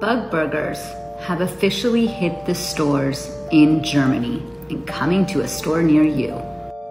Bug burgers have officially hit the stores in Germany and coming to a store near you.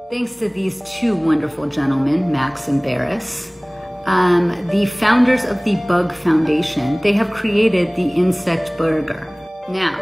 Thanks to these two wonderful gentlemen, Max and Baris, um, the founders of the Bug Foundation, they have created the insect burger. Now,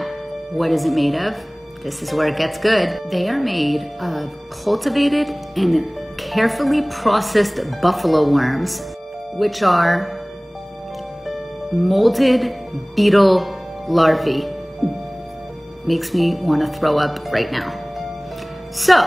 what is it made of? This is where it gets good. They are made of cultivated and carefully processed buffalo worms, which are molded beetle larvae. Makes me want to throw up right now. So,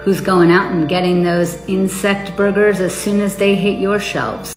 who's going out and getting those insect burgers as soon as they hit your shelves?